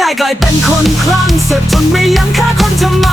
กลายเป็นคนคลั่งเสพจนไม่ยังฆ่าคนทำไม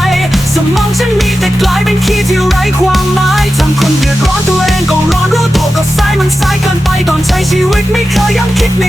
สมองฉันมีแต่กลายเป็นขี้ที่ไร้ความหมายทำคนเดือดร้อนตัวเองก็ร้อนรู้ตัวก็สายมันสายเกินไปตอนใช้ชีวิตไม่เคยยังคิดใน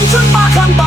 จนไม่ยั้งจนบ้าคลั่งไป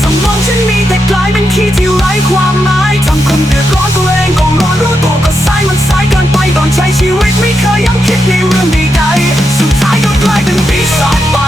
สมองฉันมีแต่กลายเป็นขี้ที่ไร้ความหมายทำคนเดือดร้อนตัวเองก็ร้อนรู้ตัวก็สายมันสายเกินไปตอนใช้ชีวิตไม่เคยยังคิดในเรื่องใดๆสุดท้ายก็กลายเป็นปีศาจไป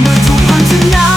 เมื่อถูกพันธนา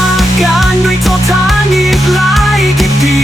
การด้วยโทษฐานอีกหลายกิจดี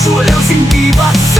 ชั่วแล้วสิ้นปีบัด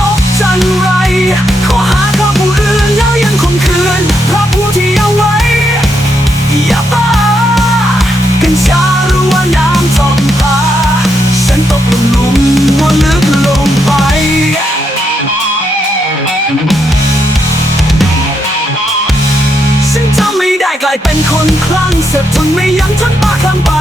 เป็นคนคลั่งเสพจนไม่ยั้งจนบ้าคลั่งไป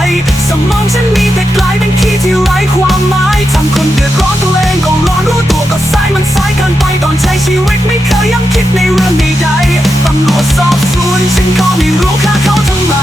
สมองฉันมีแต่กลายเป็นขี้ที่ไร้ความหมายทำคนเดือดร้อนตัวเองก็ร้อนรู้ตัวก็สายมันสายเกินไปตอนใช้ชีวิตไม่เคยยังคิดในเรื่องใดๆตำรวจสอบสวนฉันก็ไม่รู้ฆ่าเขาทำไม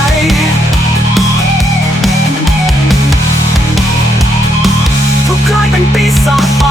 ถูกกลายเป็นปีศาจ